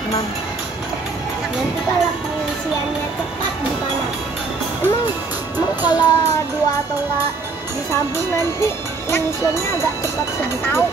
Emang. Nanti kalau pengisiannya cepat gimana? Emang, emang kalau dua atau enggak disambung nanti pengisiannya agak cepat sedikit. Tahu.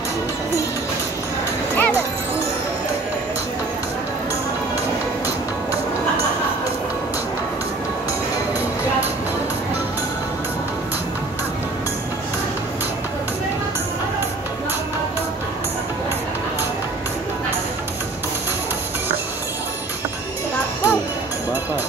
Bakar.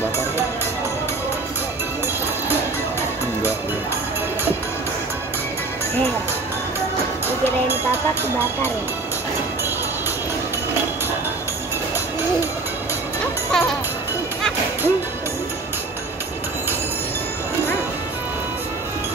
Bakar kan? Enggak, ya. Dikirain papa kebakar ya?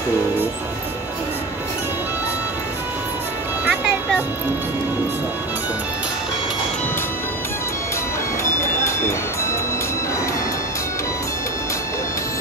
Tuh, Apa itu?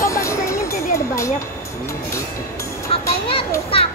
Kok baksanya jadi ada banyak? rusak. Katanya rusak.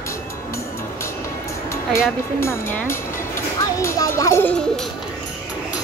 Ayo habisin mamnya. Oh iya jadi.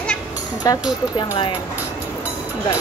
Enak. Kita tutup yang lain. Enggak.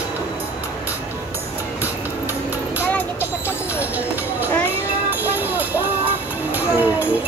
Tuh.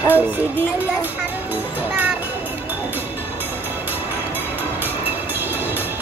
LCD-nya harus besar.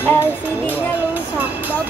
LCD-nya rusak. Bob.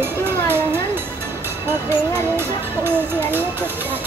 Itu malahan HP-nya rusak, pengisiannya cepat.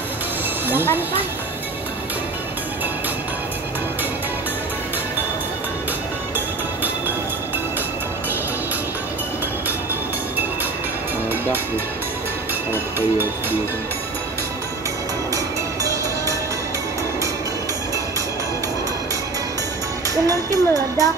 Ya kan, Pak? Meledak tuh. Kalau pakai USB kan. Ya nanti meledak.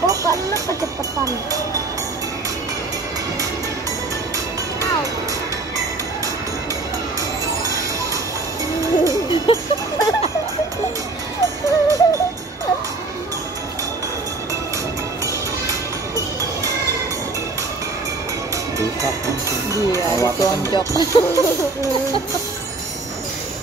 Oh, karena kecepatan. Rusak. Iya, ditonjok.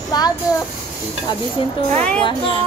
Bagus. Habisin tuh Ayo, kuahnya.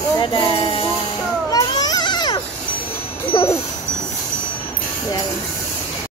Dadah. Mama. Ya.